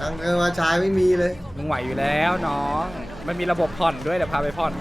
ตังค์เงินมาใช้ไม่มีเลย มึงไหวอยู่แล้วน้อง มันมีระบบผ่อนด้วยเดี๋ยวพาไปผ่อน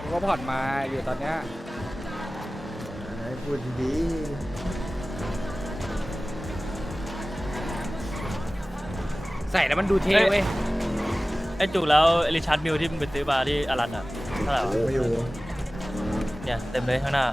กูก็ผ่อนมาอยู่ตอนเนี้ยให้พูดดีใส่แล้วมันดูเท่เว้ยไอ้จุกแล้วริชาร์ดมิลที่มึงไปซื้อมาที่อารันอะเท่าไหร่ๆวะไม่อยู่เนี่ยเต็มเลยข้างหน้า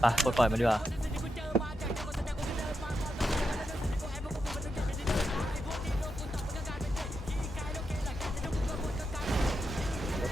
ไปปลดปล่อยมันดีกว่า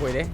คุยดิ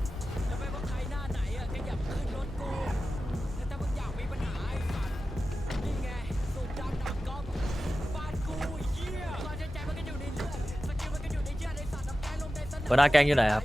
หัวหน้าแก๊งอยู่ไหนครับ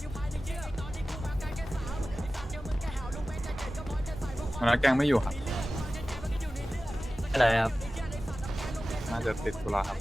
หัวหน้าแกงไม่อยู่ครับ ไปไหนครับ น่าจะติดธุระครับ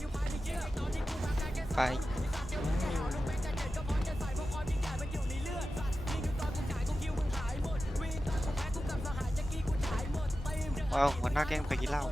ไป ว้าวหัวหน้าแก๊งไปกินเหล้า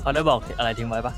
เขาได้บอกอะไรทิ้งไว้ปะ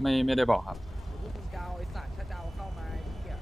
ไม่ไม่ได้บอกครับมึงจะเอาไอ้สัตว์ถ้าจะเอาเข้ามาไอ้เหี้ย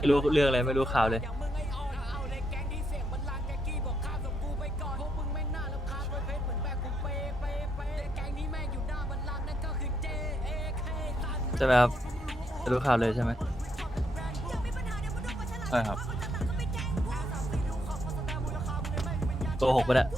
ไม่รู้เรื่องอะไรไม่รู้ข่าวเลยใช่ไหมครับไม่รู้ข่าวเลยใช่ไหมใช่ครับโกหกปะเนี่ย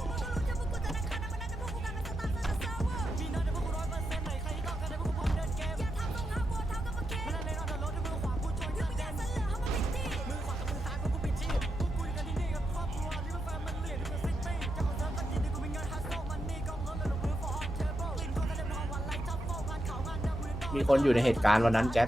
มีคนอยู่ในเหตุการณ์วันนั้นแจ็ค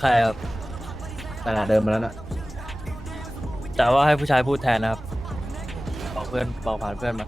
ใครครับ ขนาดเดิมมาแล้วน่ะแต่ว่าให้ผู้ชายพูดแทนนะครับบอกเพื่อนบอกผ่านเพื่อนมา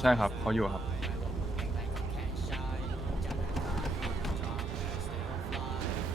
ใช่ครับเขาอยู่ครับ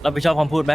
รับผิดชอบคำพูดไหม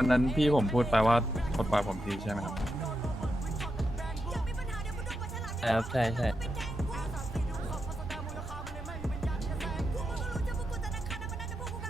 วันนั้นพี่ผมพูดไปว่าปลดปล่อยผมทีใช่ไหมครับใช่ครับใช่ใช่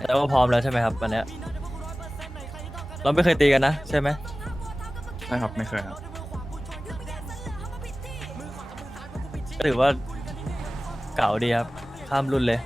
แล้วก็พร้อมแล้วใช่ไหมครับวันเนี้ยเราไม่เคยตีกันนะใช่ไหมใช่ครับไม่เคยครับ ก็ถือว่าเก่าดีครับข้ามรุ่นเลย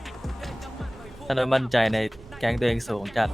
ท่านมั่นใจในแก๊งตัวเองสูงจัด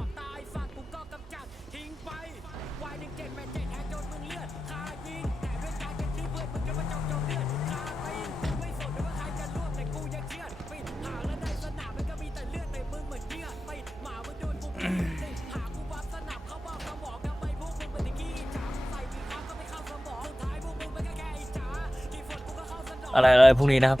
อะไรอะไรพวกนี้นะครับ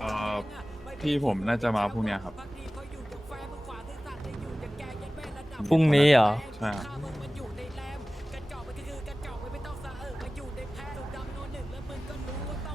เอ่อพี่ผมน่าจะมาพรุ่งเนี้ยครับพรุ่งนี้เหรอ ใช่ครับ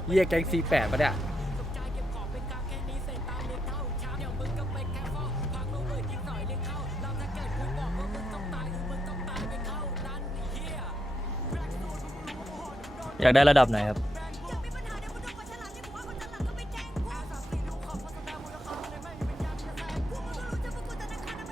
เหี้ยแก๊งซีแปดปะเนี่ย อยากได้ระดับไหนครับ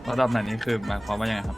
ระดับไหนนี่คือหมายความว่ายังไงครับ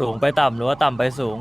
สูงไปต่ำหรือว่าต่ำไปสูง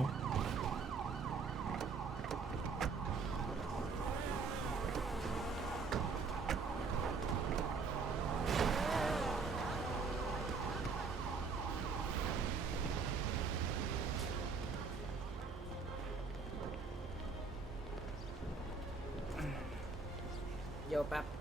โยแป๊บ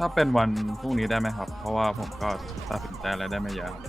ถ้าเป็นวันพรุ่งนี้ได้ไหมครับ เพราะว่าผมก็ตัดสินใจอะไรได้ไม่เยอะครับ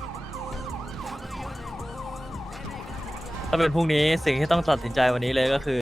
ถ้าเป็นพรุ่งนี้สิ่งที่ต้องตัดสินใจวันนี้เลยก็คือ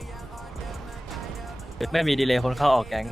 ไม่มีดีเลย์คนเข้าออกแก๊ง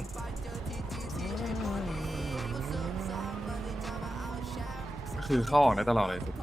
ก็คือเข้าออกได้ตลอดเลยถูก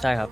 ใช่ครับ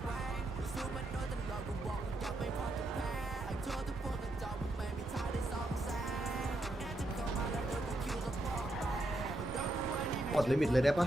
กดลิมิตเลยได้ปะ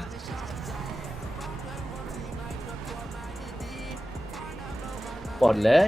ปลดเลย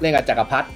เล่นกับจักรพรรดิ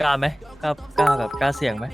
กล้าไหมกล้ากล้าแบบกล้าเสี่ยงไหม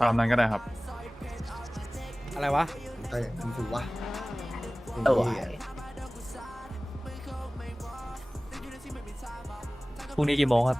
ตามนั้นก็ได้ครับ อะไรวะ ไอ้คุณถูกวะเออไหวพรุ่งนี้กี่โมงครับ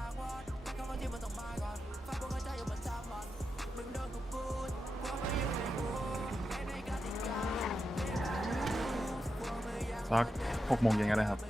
สักหกโมงเย็นก็ได้ครับ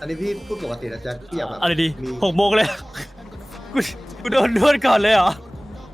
อันนี้พี่พูดปกตินะแจ็คพี่อยากแบบอะไรดีมีหกโมงเลยกูกูโดนนวดก่อนเลยเหรอ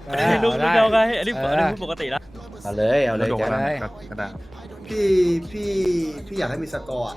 เออันนี้อลุกเอาลุกได้เดาไงอันนี้เอออันนี้พูดปกตินะเอาเลย เอาเลยสะดวกแจ็คก็ได้ได้ก็ก็ได้ครับพี่พี่พี่อยากให้มีสกอร์อะ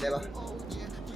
ได้ปะ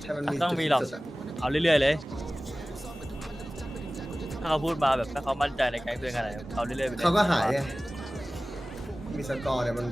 ให้มันมีต้องมีหรอก จุดๆะเอาเรื่อยๆเลย ถ้าเขาพูดมาแบบถ้าเขามั่นใจในแก๊งตัวเองอะไรเอาเรื่อยๆไปเลยเขาก็หายไง มีสกอร์เนี่ยมัน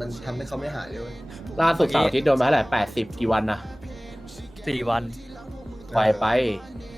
มันทำให้เขาไม่หายเลยเว้ยล่าสุดเสาร์อาทิตย์โดนมาเท่าไหร่แปดสิบกี่วันนะสี่วันไวไป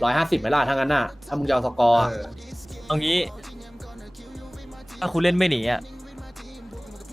ร้อยห้าสิบไหมล่ะถ้างั้นน่ะ ถ้ามึงจะเอาสกอร์อะเออเอางี้ ถ้าคุณเล่นไม่หนีอะ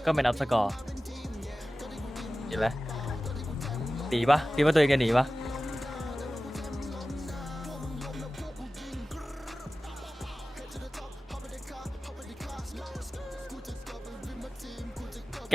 ก็ไม่นับสกอร์ เห็นไหมหนีปะคิดว่าตัวเองจะหนีปะ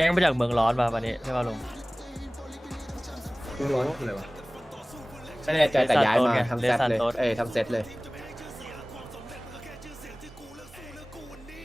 ก๊งมาจากเมืองร้อนมาวันนี้ใช่ป่ะลุง ร้อนคืออะไรวะไม่แน่ใจแต่ย้ายมาเลทั้งซเซนตเลยโต๊ดเอ้ยทั้งเซตเลย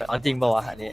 เอาจริงป่าวะอันนี้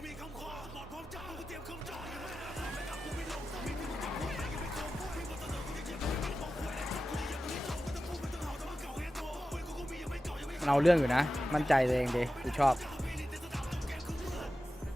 มันเอาเรื่องอยู่นะ มั่นใจตัวเองดีกูชอบ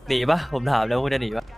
หนีปะผมถามแล้วคุณจะหนีปะ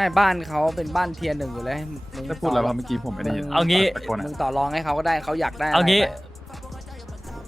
ไม่บ้านเขาเป็นบ้านเทียร์หนึ่งอยู่เลยมึงได้พูดแล้วว่าเมื่อกี้ผมไม่ได้ยินเอางี้ ตะโกนอะมึงต่อรองให้เขาก็ได้เขาอยากได้ะไรเอางี้ ไป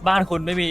บ้านคุณไม่มี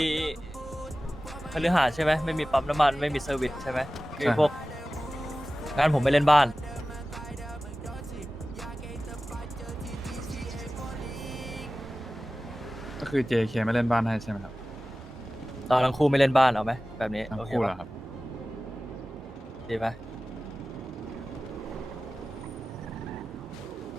คฤหาสน์ใช่ไหมไม่มีปั๊มน้ำมันไม่มีเซอร์วิสใช่ไหมไม่มีพวกงั้นผมไม่เล่นบ้าน ก็คือ JK ไม่เล่นบ้านให้ใช่ไหมครับตอนทั้งคู่ไม่เล่นบ้านเอาไหมแบบนี้ทั้งโอเคคู่ปะเหรอครับดีไหม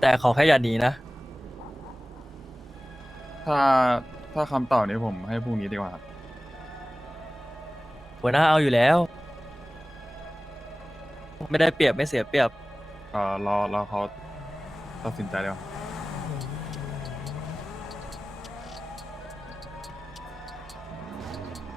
แต่ขอแค่อย่าหนีนะ ถ้าถ้าคำตอบนี้ผมให้พรุ่งนี้ดีกว่าครับหัวหน้าเอาอยู่แล้ว ไม่ได้เปรียบไม่เสียเปรียบ ก็รอรอเขาตัดสินใจเดียวา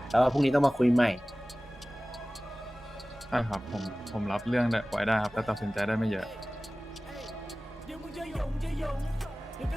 แล้วพรุ่งนี้ต้องมาคุยใหม่ ใช่ครับผมผมรับเรื่องได้ไว้ได้ครับแต่ตัดสินใจได้ไม่เยอะ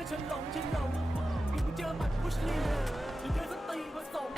เดี๋ยวก็ฉลองฉลองเดี๋ยวมึงเจอหมัดพุชลีเดี๋ยวเจอสตรีผสม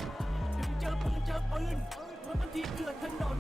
เดี๋ยวมึงเจอปืนเจอปืนรถบางทีเกลื่อนถนน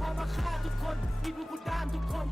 พามาฆ่าทุกคนมีพวกกูด้านทุกคน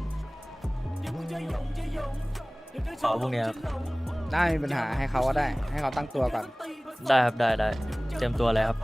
เดี๋ยวมึงจะหยงจะหยงเดี๋ยวก็ฉลอ๋อองพวกเนี้ยครับฉลองได้ไม่มีปัญหาให้เขาก็ได้ ให้เขาตั้งตัวก่อน ได้ครับได้ได้เตรียมตัวเลยครับ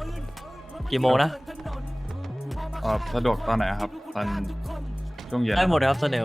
กี่โมงนะ เอ่อสะดวกตอนไหนครับ ตอนช่วงเย็น ได้หมดนะครับเสนอ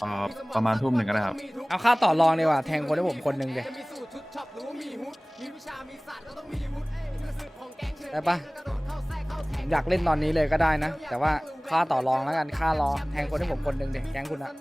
เอ่อประมาณทุ่มหนึ่งก็ได้ครับ เอาค่าต่อรองดีกว่าแทงคนให้ผมคนหนึ่งเดียจะมีสูตรชุดช็อปหรือว่ามีฮุดมีวิชามีศาสตร์ก็ต้องมีวุฒิเอ้ยนี่คือศึกของแก๊งเชิญได้ปะกระโดดเข้าแทรกเข้าแทผมอยากเล่นตอนนี้เลยก็ได้นะ แต่ว่าค่าต่อรองแล้วกันค่ารอแทงคนให้ผมคนหนึ่งเด็กแก๊งคุณอะ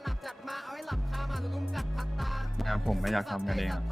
นะครับผมไม่อยากทำกันเองครับ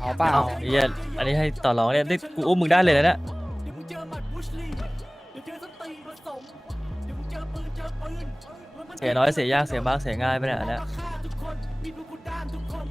เอาเปล่า เอ้าไอ้เหี้ยอันนี้ให้ต่อรองเนี่ยนี่กูอุ้มมึงได้เลยนะเนี่ย เสียน้อยเสียยากเสียมากเสียง่ายไปเนี่ยอันเนี้ยฆ่าทุกคนมีดูกูด้านทุกคน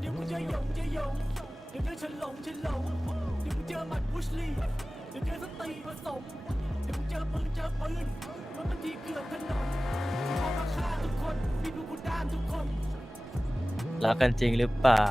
เดี๋ยวมึงเจอหยงเจอหยงเดี๋ยวเจอฉลงฉลงเดี๋ยวมึงเจอหมัดบุชลีเดี๋ยวเจอสตีผสมเดี๋ยวมึงเจอปืนเจอปืนรถมันทีเกือบถนนเอามาฆ่าทุกคนมีดูกูด้านทุกคนรักกันจริงหรือเปล่า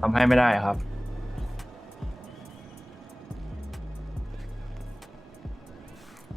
ทำให้ไม่ได้ครับ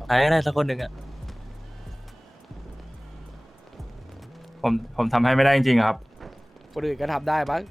ใครก็ได้สักคนหนึ่งอะ ผมผมทำให้ไม่ได้จริงๆครับ คนอื่นก็ทำได้บ้าง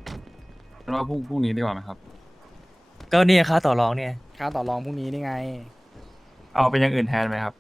เป็นว่าพรุ่งพรุ่งนี้ดีกว่าไหมครับ ก็เนี่ยค่าต่อรองเนี่ย ค่าต่อรองพรุ่งนี้นี่ไง เอาเป็นอย่างอื่นแทนไหมครับ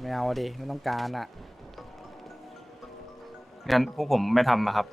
ไม่เอาดิไม่ต้องการอะงั้นพวกผมไม่ทำอะครับ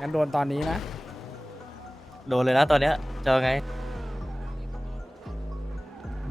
งั้นโดนตอนนี้นะโดนเลยนะตอนเนี้ยจะเอาไง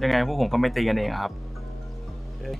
ยังไงพวกผมก็ไม่ตีกันเองอะครับ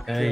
เฮ้ย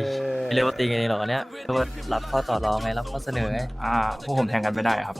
ไม่เรียกว่าตีกันเองหรอกอันเนี้ยเรียกว่ารับข้อต่อรองไงรับข้อเสนอไงอ่าพวกผมแทงกันไม่ได้ครับ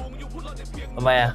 ทำไมอะ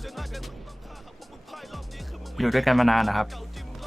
อยู่ด้วยกันมานานนะครับ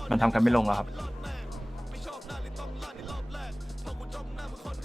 มันทำกันไม่ลงแล้วครับ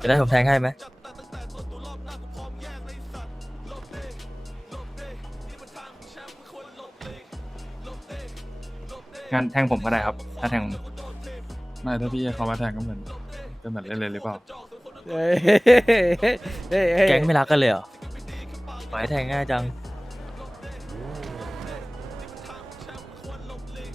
จะได้ผมแทงให้ไหมงั้นแทงผมก็ได้ครับ ถ้าแทงไม่ถ้าพี่เขามาแทงก็เหมือน ก็เหมือนเล่นเลยหรือเปล่าเฮ้ยเฮ้ยเฮ้ยเฮ้ยแก๊งไม่รักกันเลยเหรอปล่อยให้แทงง่ายจัง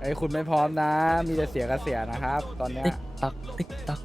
เฮ้ยคุณไม่พร้อมนะ มีแต่เสียกับเสียนะครับ ตอนเนี้ยติ๊กตัก ติ๊กตัก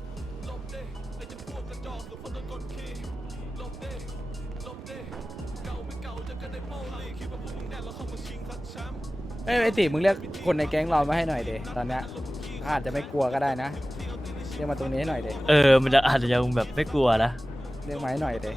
เอ้ยไอติมึงเรียกคนในแก๊งเรามาให้หน่อยเดตอนเนี้ยเขาอาจจะไม่กลัวก็ได้นะ เรียกมาตรงนี้ให้หน่อยเดเออ มันจะอาจจะยังแบบไม่กลัวนะ เรียกมาให้หน่อยเด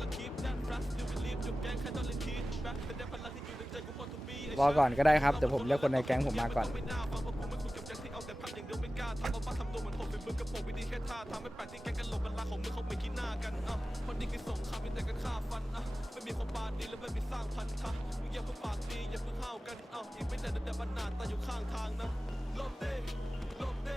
รอก่อนก็ได้ครับ เดี๋ยวผมเรียกคนในแก๊งผมมาก่อน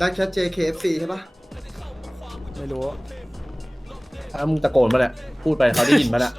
ดักแชท JKFC ใช่ปะไม่รู้ ถ้ามึงตะโกนมาแหละ พูดไปเขาได้ยินมาแหละ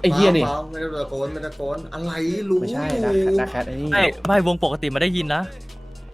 ไอ้เหี้ยนี่ปล่าไม่ได้ตะโกนไม่ได้ตะโกนอะไรรู้ไม่ใช่อยู่นะนะแคทไอ้นี่ ไม่ไม่วงปกติมันได้ยินนะ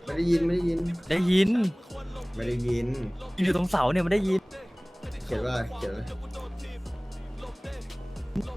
ไม่ได้ยินไม่ได้ยินได้ยิน ไม่ได้ยิน อยู่ตรงเสาเนี่ยมันได้ยิน เขียนว่าอะไรเขียนว่าอะไร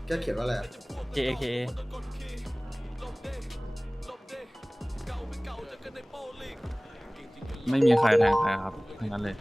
แกเขียนว่าอะไรอะ J ไม่มีใครแทงใครครับทั้งนั้นเลย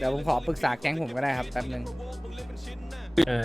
เดี๋ยวผมขอปรึกษาแก๊งผมก็ได้ครับแป๊บนึงเออ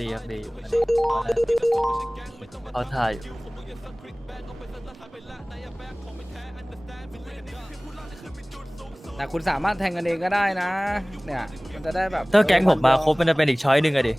ดีครับดีอยู่อันนี้เขาถ่ายอยู่ แต่คุณสามารถแทงกันเองก็ได้นะ เนี่ย มันจะได้แบบถ้าแก๊งผมมาครบมันจะเป็นอีกช้อยหนึ่งอะดิ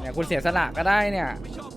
เนี่ยคุณเสียสละก็ได้เนี่ย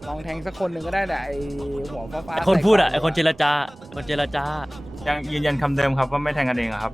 ลองแทงสักคนหนึ่งก็ได้แต่ไอหัวฟ้าฟ้าไอคนพูดอะไอคนเจรจาคนเจรจา ยังยืนยันคำเดิมครับว่าไม่แทงกันเองอะครับ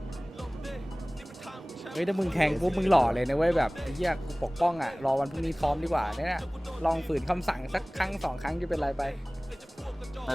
เฮ้ยถ้ามึงแทงปุ๊บมึงหล่อเลยนะเว้ยแบบไอ้เหี้ยกูปกป้องอะรอวันพรุ่งนี้พร้อมดีกว่าเนี่ยลองฝืนคำสั่งสักครั้งสองครั้งจะเป็นไรไป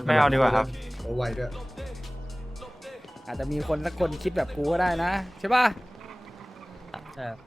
ไม่เอาดีกว่าครับ โอ้ไวด้วย อาจจะมีคนสักคนคิดแบบกูก็ได้นะ ใช่ป่ะใช่ครับ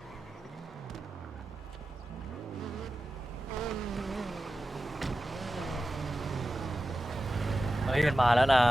เฮ้ยมันมาแล้วนะ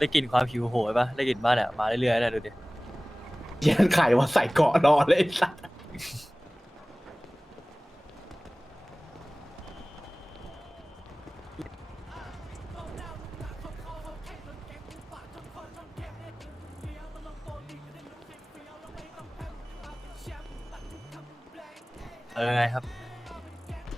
ได้กลิ่นความหิวโหยปะได้กลิ่นบ้านเนี่ยมาเรื่อยๆเลยดูดิ เหี้ยันไข่ว่าใส่เกาะรอเลยไอ้สัส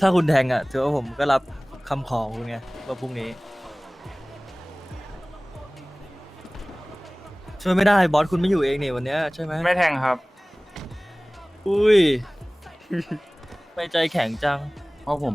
ถ้าคุณแทงอะถือว่าผมก็รับคำขอของคุณไงว่าพรุ่งนี้ ช่วยไม่ได้บอสคุณไม่อยู่เองนี่วันเนี้ยใช่ไหมไม่แทงครับ อุ้ย ไม่ใจแข็งจัง เพราะผม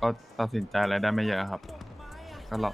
ก็ตัดสินใจอะไรได้ไม่เยอะครับ ก็รอ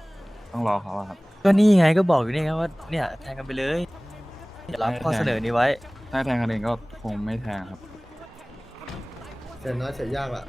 ต้องรอเขาอะครับ ก็นี่ไงก็บอกอยู่นี่ไงว่าเนี่ยแทงกันไปเลยอย่ารับข้อเสนอนี้ไว้ ถ้าแทงกันเองก็คงไม่แทงครับ เสียน้อยเสียยากล่ะ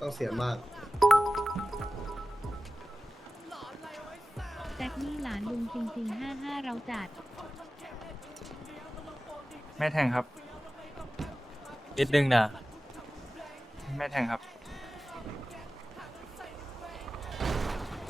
ต้องเสียมาก แจ็คนี่หลานลุงจริงๆ 55 เราจัด ไม่แทงครับ นิดนึงนะไม่แทงครับ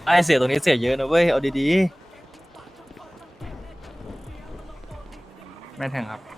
ไอเสียตรงนี้เสียเยอะนะเว้ย เอาดีไม่แทงครับ ๆ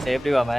เซฟดีกว่าไหม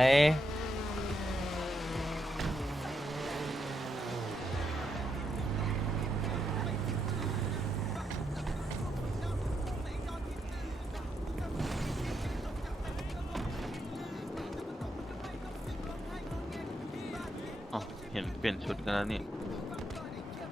ปลี่ยนชุดกันแล้วนี่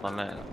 ตอนแรกอะ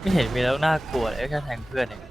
ไม่เห็นมีแล้วน่ากลัวเลยแค่แทงเพื่อนเอง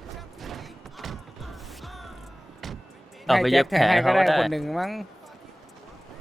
ต่อไปให้เย็แจ็บคแผแทลงให้ให้ก็เขาได้ก็ได้คนหนึ่งมั้ง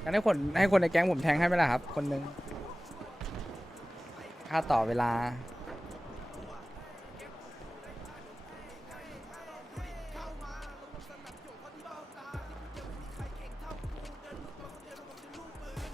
งั้นให้คนให้คนในแก๊งผมแทงให้ไหมล่ะครับ คนหนึ่งค่าต่อเวลา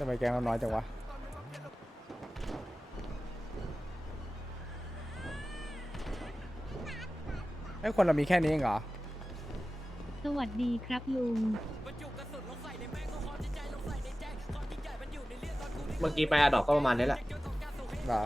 ำไมแก๊งเราน้อยจังวะ ไอ้คนเรามีแค่นี้เองเหรอ สวัสดีครับลุง เมื่อกี้ไปอาดอกก็ประมาณนี้แหละ เหรอ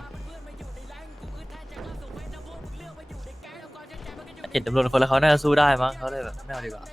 เห็นจำนวนคนแล้วเขาน่าจะสู้ได้มั้งเขาเลยแบบไม่เอาดีกว่า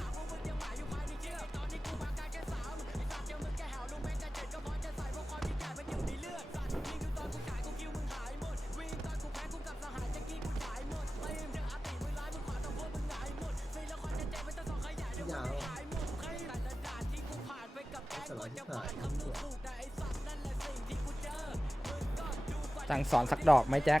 สั่งสอนสักดอกไหมแจ็ค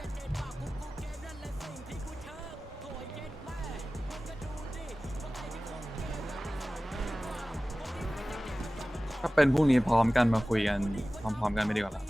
ถ้าเป็นพรุ่งนี้พร้อมกันมาคุยกันพร้อมๆกันไม่ดีกว่าเหรอ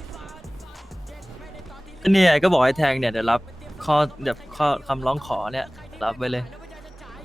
ก็เนี่ยก็บอกให้แทงเนี่ยเดี๋ยวรับข้อแบบข้อคำร้องขอเนี่ย รับไว้เลย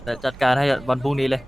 เดี๋ยวจัดการให้วันพรุ่งนี้เลย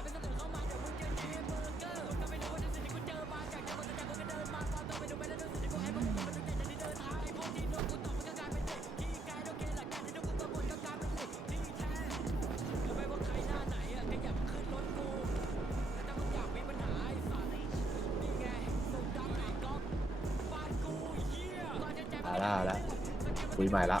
คุยใหม่ละ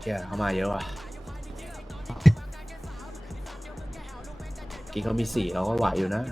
เชี่ยเข้ามาเยอะว่ะกินเขามีสี่เราก็ไหวอยู่นะ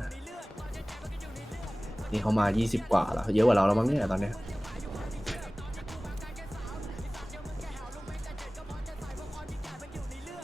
นี่เขามา20กว่าแล้วเยอะกว่าเราแล้วมั้งเนี่ยตอนเนี้ย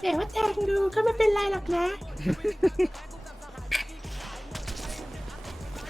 แต่ว่าแทงดูก็ไม่เป็นไรหรอกนะ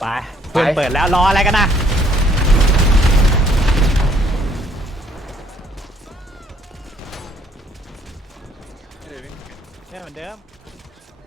ไปเพื่อนเปิดแล้วรออะไรกันนะ เ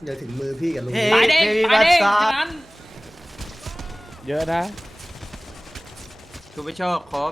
ดี๋ยวถึงมือพี่กับลุงตายเด้ตายเด้เยอะนะชูไปชอบครบ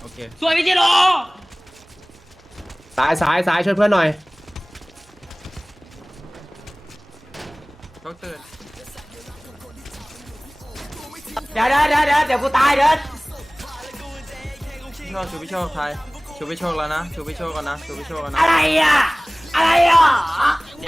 โอเคซ้ายซ้ายซ้ายช่วยเพื่อนหน่อยก็เตือนเดี๋ยวเดี๋ยวเดี๋ยวเดี๋ยวกูตายเดี๋ยวชอบชูไปชอบไทย ชูชูไปโชคแล้วนะชูไปโชคกันนะชูไปโชคกันนะอะไรอะ อะไรอะ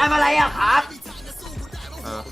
ทำอะไรอะครับ เออ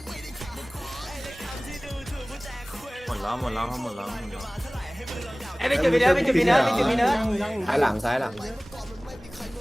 หมดแล้วหมดแล้วหมดแล้วหมดแล้วไอ้ไม่จุดมีเนื้อไม่จุดมีเนื้อไม่จุดมีเนื้อซ้ายหลังซ้ายหลัง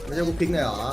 ไม่ใช่กูพลิกหน่อยเหรอ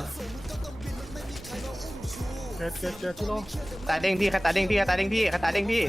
ตาเด้งพี่ตาเด้งพี่ตาเด้งพี่ตาเด้งพี่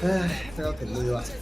เฮ้ยไม่ต้องถึงมือว่ะภูมิ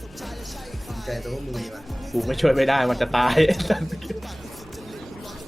ใจตัวพวกมึงดีว่ะกูไม่ช่วยไม่ได้มันจะตาย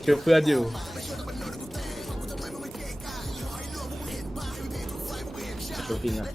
ช่วยเพื่อนอยู่ ช่วยพิงอะ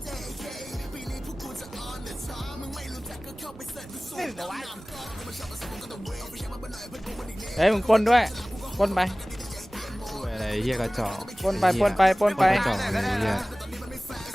เฮ้ยมึงปล้นด้วยปล้นไปอะไรเฮียกระจอกปล้นไปปล้นไปปล้นไป กระจอกอะไรเฮีย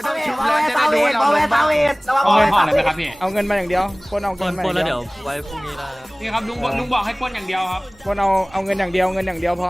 เบาเวทเบา เวทเบาเวทเบาเวทระวังเอาเบาเงิเวนทห่อเลยไหมครับพี่ เอาเงินมาอย่างเดียวปล้นเอาปเงิล้นนมาปล้นอแล้วย่างเดีเดี๋ยยววไว้พรุ่งนี้ได้ครับนี่ครับลุงบอกลุงบอกให้ปล้นอย่างเดียวครับปล้นเอาเอาเงินอย่างเดียวเงินอย่างเดียวพอ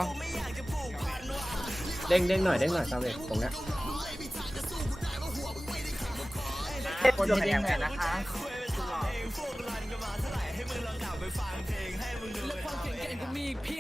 เด้งเด้งหน่อยเด้งหน่อยซาเวตรงเนี้ยคนที่เด้งหน่อยนะคะ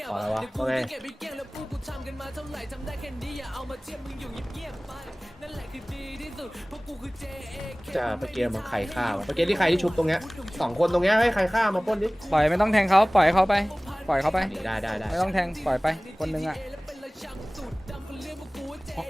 ขอแล้ววะว่าไงจะเมื่อกี้มันใครฆ่าวะเมื่อกี้ที่ใครที่ชุบตรงเนี้ยสองคนตรงเนี้ยให้ใครฆ่ามาปล้นดิปล่อยไม่ต้องแทงเขาปล่อยเขาไป ปล่อยเขาไป นี่ได้ได้ได้ไม่ต้องแทงปล่อยไป คนหนึงอะ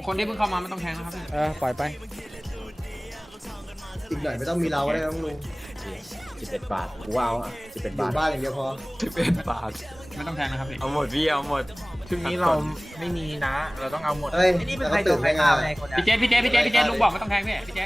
คนที่เพิ่งเข้ามาไม่ต้องแทงนะครับเออปล่อยไป อีกหน่อยไม่ต้องมีเราก็ได้น้องลุงสิบเอ็ดบาทกูว่าเอาสิบเอ็ดอยู่บาทบ้านอย่างเดียวพอ ไม่ต้องแทงนะครับเอาหมดพี่เอาหมดชุดนี้เราไม่มีนะ เราต้องเอาหมดเฮ้ยไอ้นี่เป็นแล้วใครก็ตัตื่วนใครได้ไงฆ่าอะไรคนพี่เจพี่เจพี่เจพี่เจลุงบอกไม่ต้องแทงพี่พี่เจ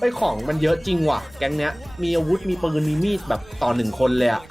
ไอ้ของมันเยอะจริงว่ะ แก๊งเนี้ย มีอาวุธมีปืนมีมีดแบบต่อหนึ่งคนเลยอะ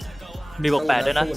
มีบวกแปดด้วยนะสู้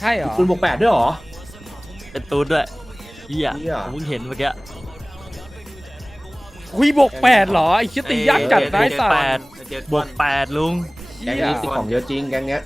ใช่เหรอปืนบวกแปดด้วยเหรอ เป็นตูดด้วยเฮียเหี้ยผมเพิ่งเห็นเมื่อกี้คุยบวกแปดเหรอไอ้คิดตียากจัดได้สัตแปว์ดบวกแปดลุงแก๊งนี้สิของเยอะจริงแก๊งเนี้ย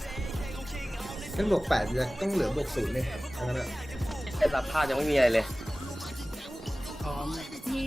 งั้นบวกแปดจะต้องเหลือบวกศูนย์เลยทั้งนั้นอะรับผ้ายังไม่มีอะไรเลยเย่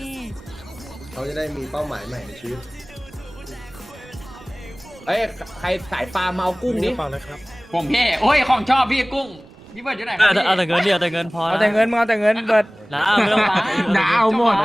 เขาจะได้มีเป้าหมายใหม่ในชีวิตเอ้ยใครสายฟาร์มมาเอากุ้งดิ ผมพี่โอ้ยของชอบพี่กุ้งพี่เบิร์ดอยู่ไหนคเอารับแต่เอาแต่เงินเดียวแต่เงินพอเอาแต่เงินมึงเอาแต่เงินเบิดนะไม่ต้องไปหนาเอาหมด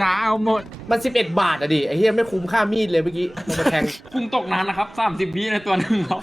หนาเอาหมดมันสิบเอ็ดบาทอะดิไอ้เหี้ยไม่คุ้มค่ามีดเลยเมื่อกี้ลงมาแทง กุ้งตกนานนะครับสามสิบวิในตัวหนึ่งครับ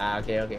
อ่าโอเคโอเค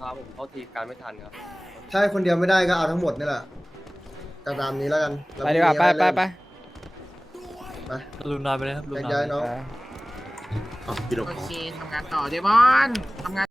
ครับผมเขาทีการไม่ทันครับ ถ้าให้คนเดียวไม่ได้ก็เอาทั้งหมดนี่แหละก็ตามนี้แล้วกันแล้ไปดีกว่าพไปรุ่งนี้ไปไปไปลุงนอนไปเลยครับลุงแยกนอนย้ายไปน้องเออโอเคทำงานต่อเดมอนทำงาน